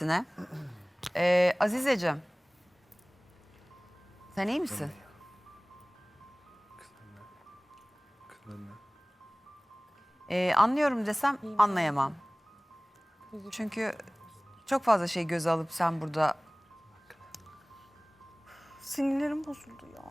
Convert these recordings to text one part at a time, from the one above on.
Ne? Ee, Azizeciğim. Sen iyi misin? Ee, anlıyorum desem anlayamam. Çünkü çok fazla şey göze alıp sen burada Sinirlerim bozuldu ya.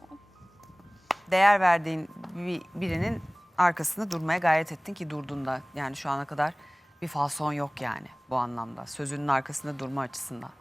değer verdiğin bir, birinin arkasında durmaya gayret ettin ki durdun da. Yani şu ana kadar bir falson yok yani bu anlamda. Sözünün arkasında durma açısından.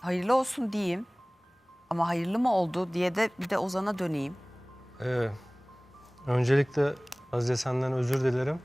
Hayırlı olsun diyeyim. Ama hayırlı mı oldu diye de bir de Ozan'a döneyim. Ee, öncelikle Azize senden özür dilerim.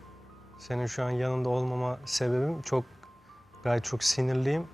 Senin şu an yanında olmama sebebim çok gayet çok sinirliyim.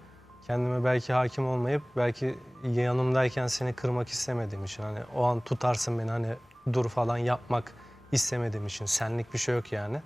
Kendime belki hakim olmayıp belki yanımdayken seni kırmak istemediğim için hani o an tutarsın beni hani dur falan yapmak istemediğim için senlik bir şey yok yani.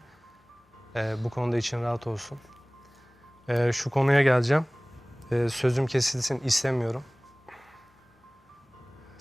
Ee, bu konuda için rahat olsun. Ee, şu konuya geleceğim. Ee, sözüm kesilsin istemiyorum.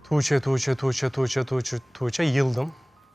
Tuğçe, Tuğçe, Tuğçe, Tuğçe, Tuğçe, Tuğçe yıldım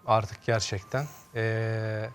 artık gerçekten. Ee,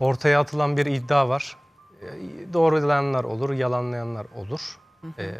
ortaya atılan bir iddia var. Ee, doğrulayanlar olur, yalanlayanlar olur. Ee,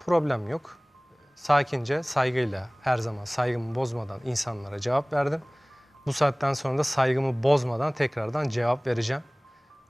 problem yok. Sakince, saygıyla, her zaman saygımı bozmadan insanlara cevap verdim. Bu saatten sonra da saygımı bozmadan tekrardan cevap vereceğim.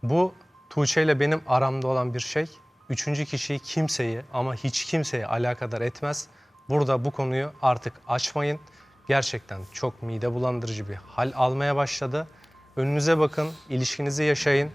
Bu Tuğçe ile benim aramda olan bir şey. Üçüncü kişiyi kimseyi ama hiç kimseye alakadar etmez. Burada bu konuyu artık açmayın. Gerçekten çok mide bulandırıcı bir hal almaya başladı. Önünüze bakın, ilişkinizi yaşayın.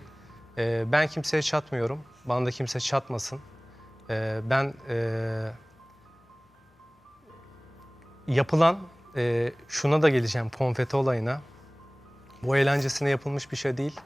Ee, ben kimseye çatmıyorum. Bana da kimse çatmasın. Ee, ben ee, yapılan, ee, şuna da geleceğim konfeti olayına. Bu eğlencesine yapılmış bir şey değil.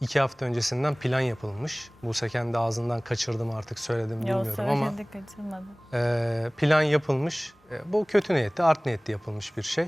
İki hafta öncesinden plan yapılmış. Buse kendi ağzından kaçırdım artık söyledim bilmiyorum ama söyledi kaçırmadı. e, plan yapılmış. E, bu kötü niyetli, art niyetli yapılmış bir şey.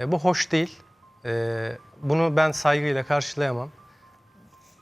E, bu hoş değil. E, bunu ben saygıyla karşılayamam.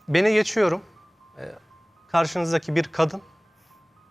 Beni geçiyorum. E, karşınızdaki bir kadın.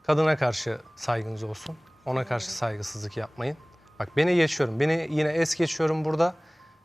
Kadına karşı saygınız olsun. Ona karşı saygısızlık yapmayın. Bak beni geçiyorum. Beni yine es geçiyorum burada.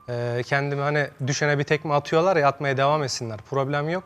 E, kendimi hani düşene bir tekme atıyorlar ya atmaya devam etsinler. Problem yok.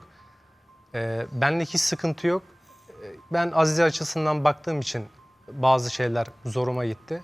E, benlik hiç sıkıntı yok. E, Ben Azize açısından baktığım için bazı şeyler zoruma gitti.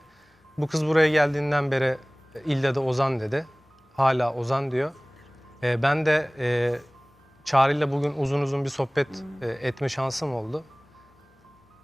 Bu kız buraya geldiğinden beri e, ille de Ozan dedi. Hala Ozan diyor. E, ben de e, Çağrı ile bugün uzun uzun bir sohbet e, etme şansım oldu.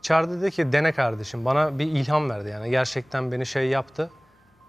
Çağrı dedi ki dene kardeşim bana bir ilham verdi yani gerçekten beni şey yaptı.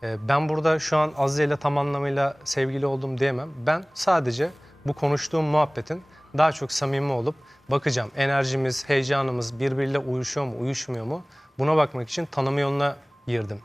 E, ben burada şu an Azize ile tam anlamıyla sevgili oldum diyemem. Ben sadece bu konuştuğum muhabbetin daha çok samimi olup bakacağım. Enerjimiz, heyecanımız birbiriyle uyuşuyor mu, uyuşmuyor mu? Buna bakmak için tanıma yoluna girdim.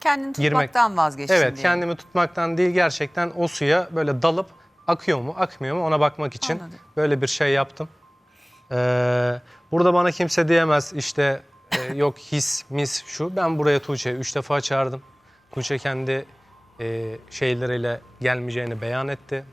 Kendini Girmek- tutmaktan vazgeçtin Evet, diyelim. kendimi tutmaktan değil gerçekten o suya böyle dalıp akıyor mu, akmıyor mu ona bakmak için Anladım. böyle bir şey yaptım. Ee, burada bana kimse diyemez işte e, yok his, mis şu. Ben buraya Tuğçe'yi üç defa çağırdım. Tuğçe kendi e, şeyleriyle gelmeyeceğini beyan etti.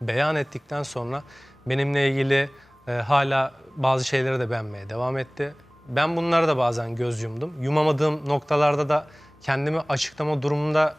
Beyan ettikten sonra benimle ilgili e, hala bazı şeyleri de beğenmeye devam etti. Ben bunlara da bazen göz yumdum. Yumamadığım noktalarda da kendimi açıklama durumunda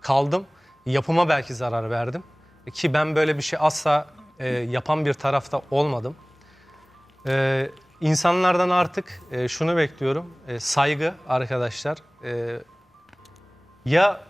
kaldım. Yapıma belki zarar verdim. Ki ben böyle bir şey asla e, yapan bir tarafta olmadım. Ee, insanlardan artık e, şunu bekliyorum. E, saygı arkadaşlar. E, ya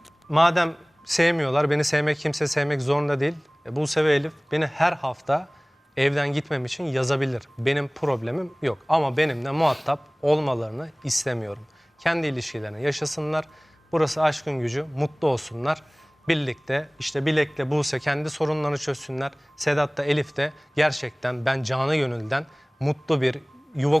madem sevmiyorlar, beni sevmek kimse sevmek zorunda değil. E, Buse Elif beni her hafta evden gitmem için yazabilir. Benim problemim yok. Ama benimle muhatap olmalarını istemiyorum. Kendi ilişkilerini yaşasınlar. Burası aşkın gücü, mutlu olsunlar. Birlikte işte Bilek'le Buse kendi sorunlarını çözsünler. Sedat da Elif de gerçekten ben canı gönülden mutlu bir yuva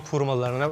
kurmalarına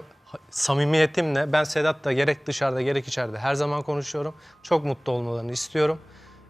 samimiyetimle ben Sedat'la gerek dışarıda gerek içeride her zaman konuşuyorum. Çok mutlu olmalarını istiyorum.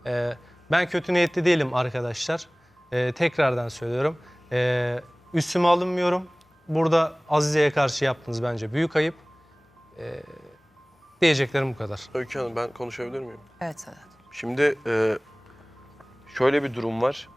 Ee, ben kötü niyetli değilim arkadaşlar. Ee, tekrardan söylüyorum. Ee, üstüme alınmıyorum. Burada Azize'ye karşı yaptınız bence büyük ayıp. Ee, diyeceklerim bu kadar. Öykü Hanım ben konuşabilir miyim? Evet Sedat. Şimdi e, şöyle bir durum var.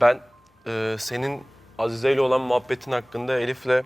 Ben e, senin Azize ile olan muhabbetin hakkında Elif'le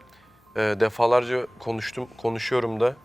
e, defalarca konuştum, konuşuyorum da.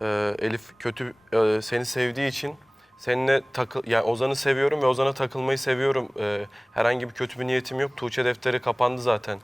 E, Elif kötü e, seni sevdiği için seninle takıl yani Ozan'ı seviyorum ve Ozan'a takılmayı seviyorum. E, herhangi bir kötü bir niyetim yok. Tuğçe defteri kapandı zaten.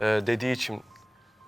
E, dediği için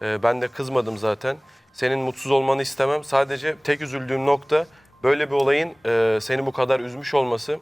Ee, ben de kızmadım zaten. Senin mutsuz olmanı istemem. Sadece tek üzüldüğüm nokta böyle bir olayın e, seni bu kadar üzmüş olması.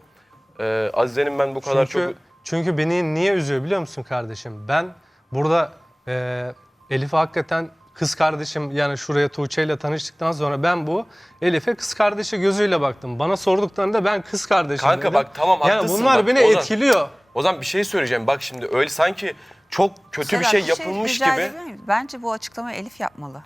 Ee, Azize'nin ben bu kadar Çünkü, çok... çünkü beni niye üzüyor biliyor musun kardeşim? Ben burada e, Elif'e hakikaten kız kardeşim yani şuraya Tuğçe ile tanıştıktan sonra ben bu Elif'e kız kardeşi gözüyle baktım. Bana sorduklarında ben kız kardeşim Kanka dedim. bak tamam Yani haklısın. bunlar bak, beni Ozan. etkiliyor. O zaman bir şey söyleyeceğim. Bak şimdi öyle sanki çok kötü bir Sedat, şey yapılmış rica gibi. edebilir miyim? Bence bu açıklamayı Elif yapmalı.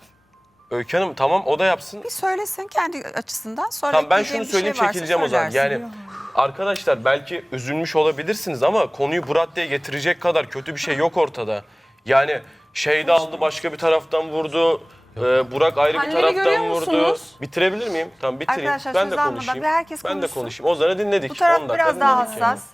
Öykü Hanım tamam o da yapsın. Bir söylesin kendi açısından sonra Tamam ben ekleyeceğim şunu bir söyleyeyim şey varsa çekileceğim o zaman. söylersin. Yani arkadaşlar belki üzülmüş olabilirsiniz ama konuyu bu raddeye getirecek kadar kötü bir şey yok ortada. Yani Şeyda aldı başka bir taraftan vurdu. Ee, Burak ayrı bir taraftan görüyor vurdu. musunuz? Bitirebilir miyim? Tamam bitireyim. Arkadaşlar ben de almadan konuşayım. bir herkes ben de konuşsun. konuşayım. Ozan'ı dinledik. Bu taraf 10 dakika biraz daha dinledik yani. hassas.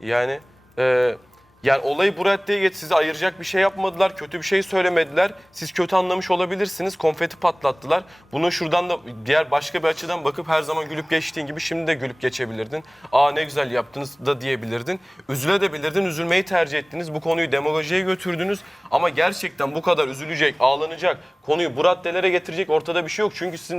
Yani e, yani olayı bu raddeye geç sizi ayıracak bir şey yapmadılar, kötü bir şey söylemediler. Siz kötü anlamış olabilirsiniz, konfeti patlattılar. Bunu şuradan da diğer başka bir açıdan bakıp her zaman gülüp geçtiğin gibi şimdi de gülüp geçebilirdin. Aa ne güzel yaptınız da diyebilirdin. Üzülebilirdin, üzülmeyi tercih ettiniz. Bu konuyu demagojiye götürdünüz. Ama gerçekten bu kadar üzülecek, ağlanacak, konuyu bu raddelere getirecek ortada bir şey yok. Çünkü sizin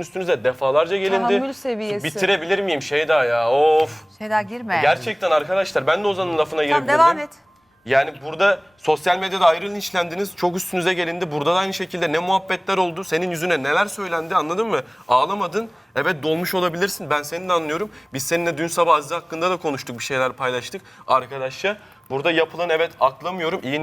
üstünüze defalarca gelindi. Tahammül seviyesi. Bitirebilir miyim Şeyda ya? Of. Şeyda girme. Gerçekten arkadaşlar ben de Ozan'ın lafına Tamam girebilirdim. devam et. Yani burada sosyal medyada ayrı linçlendiniz. Çok üstünüze gelindi. Burada da aynı şekilde ne muhabbetler oldu. Senin yüzüne neler söylendi anladın mı? Ağlamadın. Evet dolmuş olabilirsin. Ben seni de anlıyorum. Biz seninle dün sabah Azize hakkında da konuştuk. Bir şeyler paylaştık arkadaşça. Burada yapılan evet aklamıyorum. iyi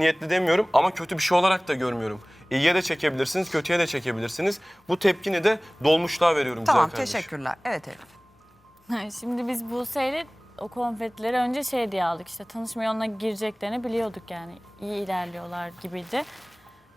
niyetli demiyorum ama kötü bir şey olarak da görmüyorum. İyiye de çekebilirsiniz, kötüye de çekebilirsiniz. Bu tepkini de dolmuşluğa veriyorum Tamam güzel kardeşim. teşekkürler. Evet Elif. Şimdi biz Buse'yle o konfetileri önce şey diye aldık işte tanışma yoluna gireceklerini biliyorduk yani iyi ilerliyorlar gibiydi.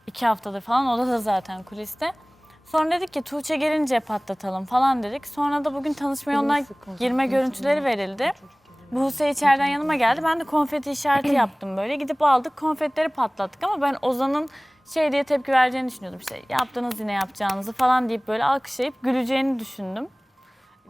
İki haftadır falan o da zaten kuliste. Sonra dedik ki Tuğçe gelince patlatalım falan dedik. Sonra da bugün tanışma yoluna girme görüntüleri verildi. Buse içeriden yanıma geldi. Ben de konfeti işareti yaptım böyle. Gidip aldık konfetleri patlattık ama ben Ozan'ın şey diye tepki vereceğini düşünüyordum. İşte yaptınız yine yapacağınızı falan deyip böyle alkışlayıp güleceğini düşündüm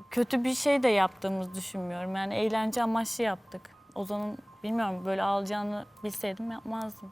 kötü bir şey de yaptığımızı düşünmüyorum. Yani eğlence amaçlı yaptık. Ozan'ın bilmiyorum böyle alacağını bilseydim yapmazdım.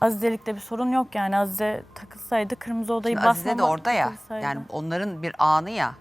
Azize'likte bir sorun yok yani. Azize takılsaydı kırmızı odayı Şimdi Azize de basmamak orada ya. takılsaydı. Yani onların bir anı ya.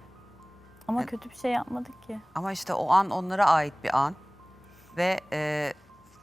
Ama kötü bir şey yapmadık ki. Ama işte o an onlara ait bir an. Ve e,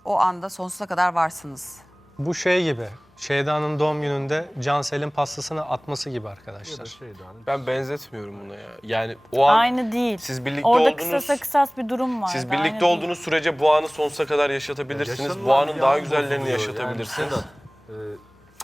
o anda sonsuza kadar varsınız. Bu şey gibi. Şeyda'nın doğum gününde Cansel'in pastasını atması gibi arkadaşlar. Ben benzetmiyorum buna ya. Yani o an Aynı değil. siz birlikte Orada oldunuz. kısasa kısas bir durum var. Siz birlikte olduğunuz sürece bu anı sonsuza kadar yaşatabilirsiniz. Bu anın daha güzellerini yaşatabilirsiniz.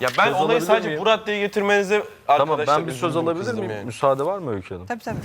ya ben söz olayı alabilir sadece miyim? bu raddeye getirmenize Tamam arkadaşlar ben bir söz üzüldüm, alabilir kızdım miyim? yani. Müsaade var mı Öykü Hanım? Tabii tabii.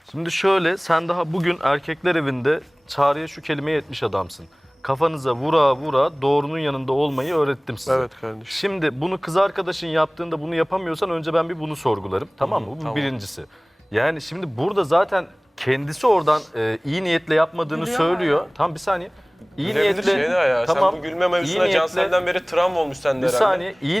Şimdi şöyle sen daha bugün erkekler evinde Çağrı'ya şu kelimeyi etmiş adamsın. Kafanıza vura vura doğrunun yanında olmayı öğrettim size. Evet kardeşim. Şimdi bunu kız arkadaşın yaptığında bunu yapamıyorsan önce ben bir bunu sorgularım. Tamam mı? Bu tamam. birincisi. Yani şimdi burada zaten kendisi oradan e, iyi niyetle yapmadığını söylüyor. Tam bir saniye. İyi Gülebilir niyetle Şeyda ya. tamam. Sen bu gülme mevzusuna Cansel'den beri travma olmuş sende bir herhalde. saniye. iyi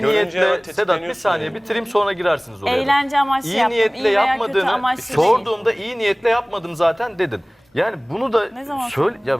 Görünce niyetle Sedat bir saniye yani. bitireyim sonra girersiniz oraya. Eğlence amaçlı iyi yaptım. niyetle İyi yapmadığını amaçlı değil. sorduğumda iyi niyetle yapmadım zaten dedin. Yani bunu da Ne zaman söyle ya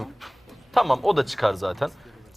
tamam o da çıkar zaten.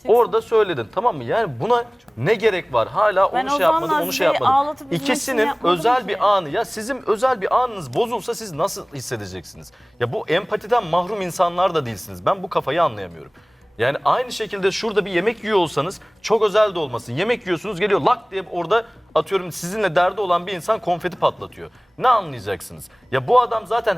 Orada söyledin tamam mı? Yani buna ne gerek var? Hala Ben onu şey yapmadım, onu şey yapmadım. ağlatıp üzmek için İkisinin yapmadım özel ki. bir anı. Ya sizin özel bir anınız bozulsa siz nasıl hissedeceksiniz? Ya bu empatiden mahrum insanlar da değilsiniz. Ben bu kafayı anlayamıyorum. Yani aynı şekilde şurada bir yemek yiyor olsanız çok özel de olmasın. Yemek yiyorsunuz geliyor lak diye orada atıyorum sizinle derdi olan bir insan konfeti patlatıyor. Ne anlayacaksınız? Ya bu adam zaten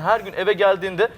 her gün eve geldiğinde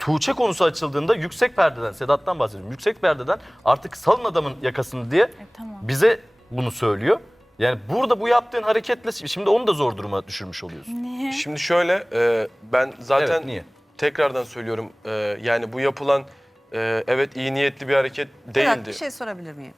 Tuğçe konusu açıldığında yüksek perdeden, Sedat'tan bahsediyorum. Yüksek perdeden artık salın adamın yakasını diye E, tamam. bize bunu söylüyor. Yani burada bu yaptığın hareketle şimdi onu da zor duruma düşürmüş oluyorsun. Niye? Şimdi şöyle e, ben zaten Evet, niye? tekrardan söylüyorum e, yani bu yapılan e, evet iyi niyetli bir hareket Sedat değildi. bir şey sorabilir miyim?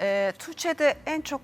Ee, Tuğçe'de en çok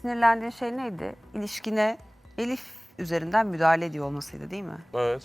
sinirlendiğin şey neydi? İlişkine Elif üzerinden müdahale ediyor olmasıydı değil mi? Evet,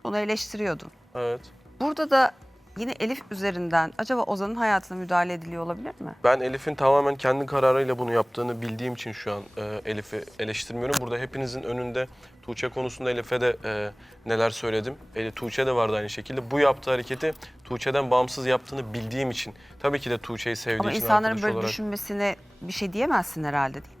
Onu eleştiriyordun. evet. Burada da yine Elif üzerinden acaba Ozan'ın hayatına müdahale ediliyor olabilir mi? Ben Elif'in tamamen kendi kararıyla bunu yaptığını bildiğim için şu an e, Elif'i eleştirmiyorum. Burada hepinizin önünde Tuğçe konusunda Elif'e de e, neler söyledim. E, Tuğçe de vardı aynı şekilde. Bu yaptığı hareketi Tuğçe'den bağımsız yaptığını bildiğim için. Tabii ki de Tuğçe'yi sevdiği Ama için insanların arkadaş böyle olarak. düşünmesini bir şey diyemezsin herhalde değil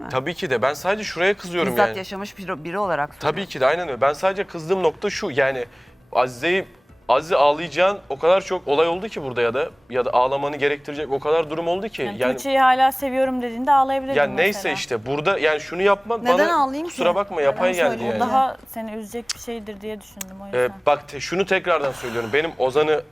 mi? Tabii ki de ben sadece şuraya kızıyorum Bizzat yani. yaşamış biri, biri olarak Tabii ki de aynen öyle. Ben sadece kızdığım nokta şu yani Azize'yi Azize ağlayacağın o kadar çok olay oldu ki burada ya da ya da ağlamanı gerektirecek o kadar durum oldu ki. Yani, Yani, Tuğçe'yi hala seviyorum dediğinde ağlayabilirdin yani neyse mesela. işte burada yani şunu yapma Neden bana ağlayayım ki? kusura bakma yapay Neden geldi söyleyeyim? yani. O daha seni üzecek bir şeydir diye düşündüm o yüzden. Ee, bak te- şunu tekrardan söylüyorum. Benim Ozan'ı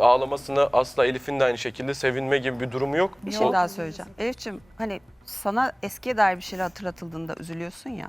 ağlamasına asla Elif'in de aynı şekilde sevinme gibi bir durumu yok. Bir O- şey daha söyleyeceğim. Elif'ciğim hani sana eskiye dair bir şeyler hatırlatıldığında üzülüyorsun ya.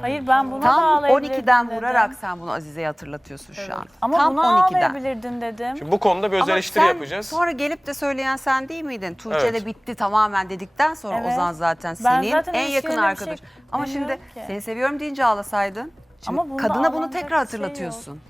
Hayır ben buna da Tam ağlayabilirdim 12'den dedim. vurarak sen bunu Azize'ye hatırlatıyorsun şu an. Ama Tam buna 12'den. ağlayabilirdin dedim. Şimdi bu konuda bir öz eleştiri sen yapacağız. sonra gelip de söyleyen sen değil miydin? Tuğçe Evet. de bitti tamamen dedikten sonra Evet. Ozan zaten Ben senin zaten en yakın bir arkadaş. şey Ama şimdi ki. seni seviyorum deyince ağlasaydın. Şimdi Ama bunda kadına bunu ağlanacak tekrar bir şey yok. hatırlatıyorsun.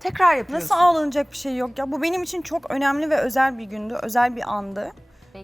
tekrar yapıyorsun. Nasıl ağlanacak bir şey yok ya? Bu benim için çok önemli ve özel bir gündü, özel bir andı.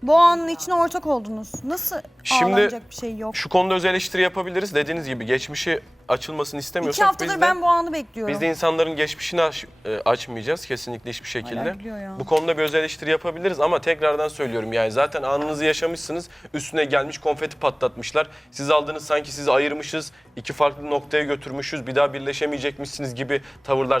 Bu anın içine ortak oldunuz. Nasıl Şimdi- ağlanacak bir şey yok? Şu konuda öz eleştiri yapabiliriz. Dediğiniz gibi geçmişi açılmasını İki istemiyorsak haftadır biz de, ben bu anı bekliyorum. biz de insanların geçmişini aç- e, açmayacağız kesinlikle hiçbir şekilde. Gülüyor ya. Bu konuda bir öz eleştiri yapabiliriz ama tekrardan söylüyorum yani zaten anınızı yaşamışsınız. Üstüne gelmiş konfeti patlatmışlar. Siz aldınız sanki sizi ayırmışız. iki farklı noktaya götürmüşüz. Bir daha birleşemeyecekmişsiniz gibi tavırlar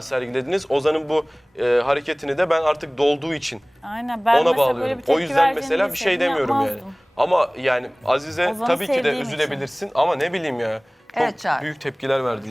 sergilediniz. Ozan'ın bu e, hareketini de ben artık dolduğu için Aynen ben ona mesela böyle bağlıyorum. bir tepki O yüzden vereceğini mesela bir şey bilseydim demiyorum yani. yapmazdım. Ama yani Azize Ozan'ı tabii ki de sevdiğim için. üzülebilirsin ama ne bileyim ya. Çok Evet, Çağrı. büyük tepkiler verdi.